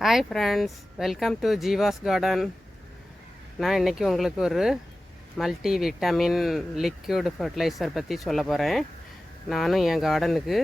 Hi friends welcome to Jeeva's garden நான் இன்றைக்கி உங்களுக்கு ஒரு மல்டி விட்டமின் லிக்யூட் ஃபர்டிலைசர் பற்றி சொல்ல போகிறேன் நானும் என் கார்டனுக்கு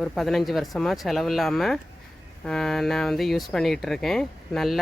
ஒரு பதினஞ்சு வருஷமாக செலவில்லாமல் நான் வந்து யூஸ் பண்ணிக்கிட்டு இருக்கேன். நல்ல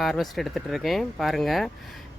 ஹார்வெஸ்ட் எடுத்துகிட்டு இருக்கேன். பாருங்கள்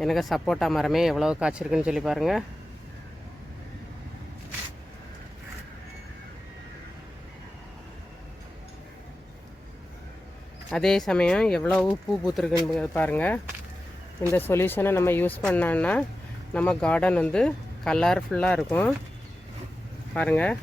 எனக்கு சப்போட்டா மரமே எவ்வளோ காய்ச்சிருக்குன்னு சொல்லி பாருங்கள் அதே சமயம் எவ்வளோ பூ பூத்துருக்குன்னு பாருங்கள் இந்த சொல்யூஷனை நம்ம யூஸ் பண்ணோன்னா நம்ம கார்டன் வந்து கலர்ஃபுல்லாக இருக்கும். பாருங்கள்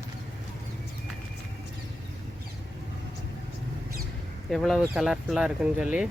எவ்வளவு கலர்ஃபுல்லாக இருக்குன்னு சொல்லி.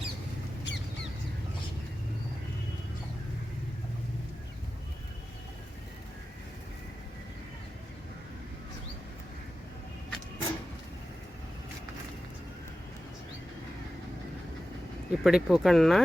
இப்படி பூக்கணும்னா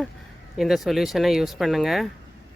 இந்த சொல்யூஷனை யூஸ் பண்ணுங்கள்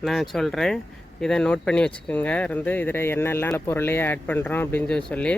நான் சொல்கிறேன் இதை நோட் பண்ணி வச்சுக்கோங்க. இருந்து இதில் என்னெல்லாம் பொருளையே ஆட் பண்ணுறோம் அப்படின்னு சொல்லி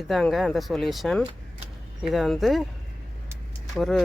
இதாங்க அந்த சொல்யூஷன் இதை வந்து ஒரு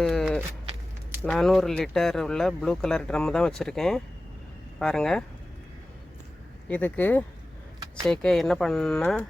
நானூறு லிட்டர் உள்ள ப்ளூ கலர் ட்ரம் தான் வச்சுருக்கேன். பாருங்கள் இதுக்கு சேர்க்க என்ன பண்ணால்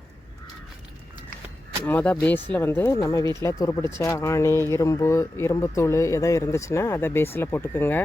மொதல் பேஸில் வந்து நம்ம வீட்டில் துருப்பிடிச்ச ஆணி இரும்பு இரும்பு தூள் எதோ இருந்துச்சுன்னா அதை பேஸில் போட்டுக்குங்க.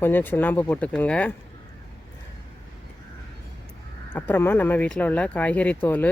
கொஞ்சம் சுண்ணாம்பு போட்டுக்குங்க. அப்புறமா நம்ம வீட்டில் உள்ள காய்கறி தோல்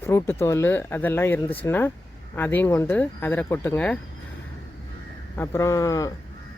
ஃப்ரூட்டு தோல் அதெல்லாம் இருந்துச்சுன்னா அதையும் கொண்டு அதில் கொட்டுங்க. அப்புறம்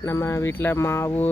நம்ம வீட்டில் மாவு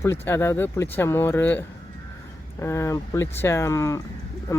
புளி அதாவது புளிச்ச மோர் புளிச்ச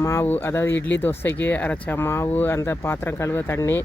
மாவு அதாவது இட்லி தோசைக்கு அரைச்ச மாவு அந்த பாத்திரம் கழுவ தண்ணி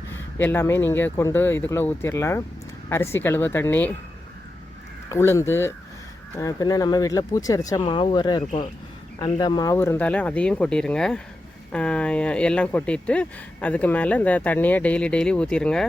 எல்லாமே நீங்கள் கொண்டு இதுக்குள்ளே ஊற்றிடலாம் அரிசி கழுவ தண்ணி உளுந்து பின்ன நம்ம வீட்டில் பூச்சி அரைச்சா மாவு வர இருக்கும். அந்த மாவு இருந்தாலும் அதையும் கொட்டிடுங்க எல்லாம் கொட்டிட்டு அதுக்கு மேலே இந்த தண்ணியை டெய்லி டெய்லி ஊற்றிடுங்க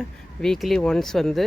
வீக்லி ஒன்ஸ் வந்து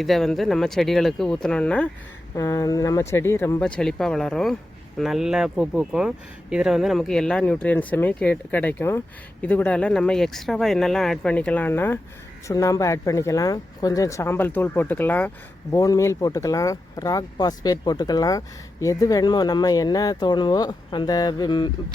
இதை வந்து நம்ம செடிகளுக்கு ஊற்றினோன்னா நம்ம செடி ரொம்ப செழிப்பாக வளரும். நல்ல பூ பூக்கும். இதில் வந்து நமக்கு எல்லா நியூட்ரியன்ஸுமே கே கிடைக்கும். இது கூடால நம்ம எக்ஸ்ட்ராவாக என்னெல்லாம் ஆட் பண்ணிக்கலாம்னா சுண்ணாம்பு ஆட் பண்ணிக்கலாம். கொஞ்சம் சாம்பல் தூள் போட்டுக்கலாம். போன் மீல் போட்டுக்கலாம். ராக் பாஸ்பேட் போட்டுக்கலாம். எது வேணுமோ நம்ம என்ன தோணுவோ அந்த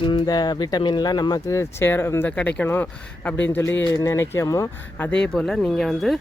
இந்த விட்டமின்லாம் நமக்கு சேர இந்த கிடைக்கணும் அப்படின்னு சொல்லி நினைக்காமோ அதே போல் நீங்கள் வந்து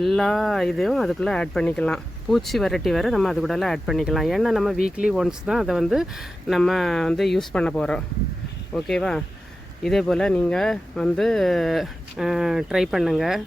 எல்லா இதையும் அதுக்குள்ளே ஆட் பண்ணிக்கலாம். பூச்சி வரட்டி வர நம்ம அது கூடலாம் ஆட் பண்ணிக்கலாம். ஏன்னா நம்ம வீக்லி ஒன்ஸ் தான் அதை வந்து நம்ம வந்து யூஸ் பண்ண போகிறோம் ஓகேவா இதே போல் நீங்கள் வந்து ட்ரை பண்ணுங்கள்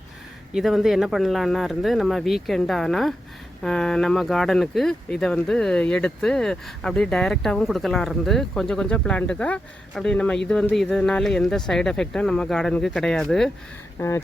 இதை வந்து என்ன பண்ணலான்னா இருந்து நம்ம வீக்கெண்டானால் நம்ம கார்டனுக்கு இதை வந்து எடுத்து அப்படியே டைரெக்டாகவும் கொடுக்கலாம் இருந்து கொஞ்சம் கொஞ்சம் பிளான்ட்டுக்காக அப்படி நம்ம இது வந்து இதனால் எந்த சைடு எஃபெக்டும் நம்ம கார்டனுக்கு கிடையாது.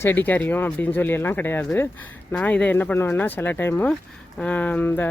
செடி கறியும் அப்படின்னு சொல்லி எல்லாம் கிடையாது. நான் இதை என்ன பண்ணுவேன்னா சில டைமு இந்த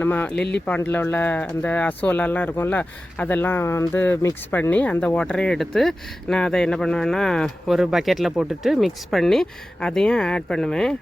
நம்ம லில்லி பாண்டில் உள்ள அந்த அசோலாலாம் இருக்கும்ல அதெல்லாம் வந்து மிக்ஸ் பண்ணி அந்த வாட்டரையும் எடுத்து நான் அதை என்ன பண்ணுவேன்னா ஒரு பக்கெட்டில் போட்டுட்டு மிக்ஸ் பண்ணி அதையும் ஆட் பண்ணுவேன்.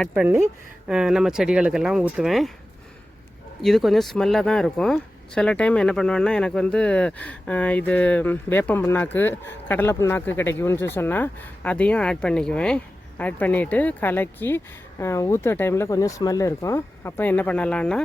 ஆட் பண்ணி நம்ம செடிகளுக்கெல்லாம் ஊற்றுவேன். இது கொஞ்சம் ஸ்மெல்லாக தான் இருக்கும். சில டைம் என்ன பண்ணுவேன்னா எனக்கு வந்து இது வேப்பம் புண்ணாக்கு கடலை புண்ணாக்கு கிடைக்கும்னு சொன்னால் அதையும் ஆட் பண்ணிக்குவேன். ஆட் பண்ணிவிட்டு கலக்கி ஊற்றுற டைமில் கொஞ்சம் ஸ்மெல் இருக்கும். அப்போ என்ன பண்ணலான்னா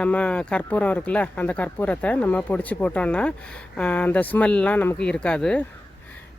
நம்ம கற்பூரம் இருக்குல்ல அந்த கற்பூரத்தை நம்ம பொடிச்சு போட்டோன்னா அந்த ஸ்மெல்லாம் நமக்கு இருக்காது.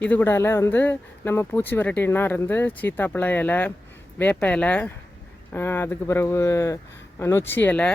இது கூடால வந்து நம்ம பூச்சி விரட்டினா இருந்து சீத்தாப்பழ இலை வேப்ப இலை அதுக்கு பிறகு நொச்சி இலை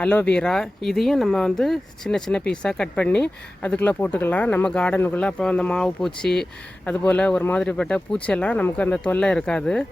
அலோவேரா இதையும் நம்ம வந்து சின்ன சின்ன பீஸாக கட் பண்ணி அதுக்குள்ளே போட்டுக்கலாம். நம்ம கார்டனுக்குள்ளே அப்புறம் அந்த மாவு பூச்சி அதுபோல் ஒரு மாதிரிப்பட்ட பூச்சியெல்லாம் நமக்கு அந்த தொல்லை இருக்காது.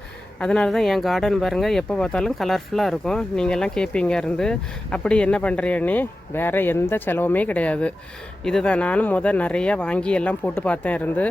அதனால தான் என் கார்டன் பாருங்கள் எப்போ பார்த்தாலும் கலர்ஃபுல்லாக இருக்கும். நீங்கள்லாம் கேட்பீங்க இருந்து அப்படி என்ன பண்ணுறேன்னு வேறு எந்த செலவுமே கிடையாது. இதுதான் நானும் முதல் நிறையா வாங்கி எல்லாம் போட்டு பார்த்தேன் இருந்து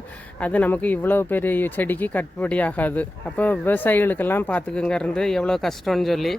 அது நமக்கு இவ்வளோ பெரிய செடிக்கு கட்டுப்படி ஆகாது. அப்போ விவசாயிகளுக்கெல்லாம் பார்த்துக்குங்க இருந்து எவ்வளோ கஷ்டம்னு சொல்லி.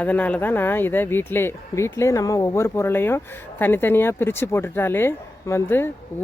அதனால தான் நான் இதை வீட்டிலே வீட்டிலே நம்ம ஒவ்வொரு பொருளையும் தனித்தனியாக பிரித்து போட்டுட்டாலே வந்து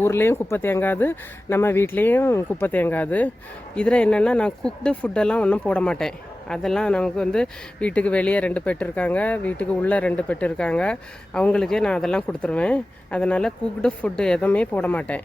ஊர்லேயும் குப்பை தேங்காது நம்ம வீட்லேயும் குப்பை தேங்காது. இதில் என்னென்னா நான் குக்டு ஃபுட்டெல்லாம் ஒன்றும் போட போட மாட்டேன் அதெல்லாம் நமக்கு வந்து வீட்டுக்கு வெளியே ரெண்டு பெட்டு இருக்காங்க வீட்டுக்கு உள்ளே ரெண்டு பெட்டு இருக்காங்க. அவங்களுக்கே நான் அதெல்லாம் கொடுத்துருவேன். அதனால் குக்டு ஃபுட்டு எதுவுமே போட மாட்டேன்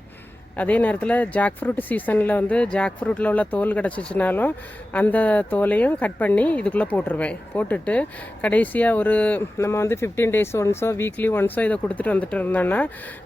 அதே நேரத்தில் ஜாக் ஃப்ரூட் சீசனில் வந்து ஜாக் ஃப்ரூட்டில் உள்ள தோல் கிடச்சிச்சினாலும் அந்த தோலையும் கட் பண்ணி இதுக்குள்ளே போட்டுருவேன். போட்டுட்டு கடைசியாக ஒரு நம்ம வந்து ஃபிஃப்டீன் டேஸ் ஒன்ஸோ வீக்லி ஒன்ஸோ இதை கொடுத்துட்டு வந்துட்டு இருந்தோம்னா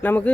நமக்கு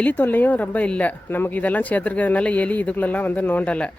எலி தொல்லையும் ரொம்ப இல்லை. நமக்கு இதெல்லாம் சேர்த்துருக்கிறதுனால எலி இதுக்குள்ளெல்லாம் வந்து நோண்டலை.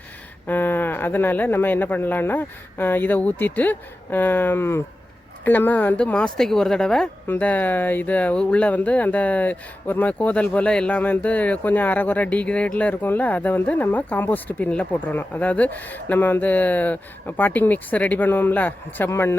அதனால் நம்ம என்ன பண்ணலான்னா இதை ஊற்றிட்டு நம்ம வந்து மாதத்துக்கு ஒரு தடவை இந்த இது உள்ளே வந்து அந்த ஒரு மாதிரி கோதல் போல் எல்லாம் வந்து கொஞ்சம் அரைகுறை டிகிரேடில் இருக்கும்ல அதை வந்து நம்ம காம்போஸ்ட் பின்னில் போட்டுறணும். அதாவது நம்ம வந்து பாட்டிங் மிக்ஸ் ரெடி பண்ணுவோம்ல செம்மண்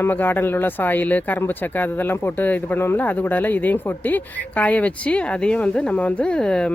நம்ம கார்டனில் உள்ள சாயில் கரும்பு சக்கை அதெல்லாம் போட்டு இது பண்ணுவோம்ல அது கூட இதையும் கொட்டி காய வச்சு அதையும் வந்து நம்ம வந்து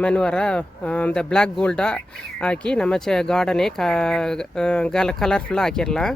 மெனுவராக அந்த பிளாக் கோல்டாக ஆக்கி நம்ம கார்டனே க கல கலர்ஃபுல்லாக ஆக்கிடலாம்.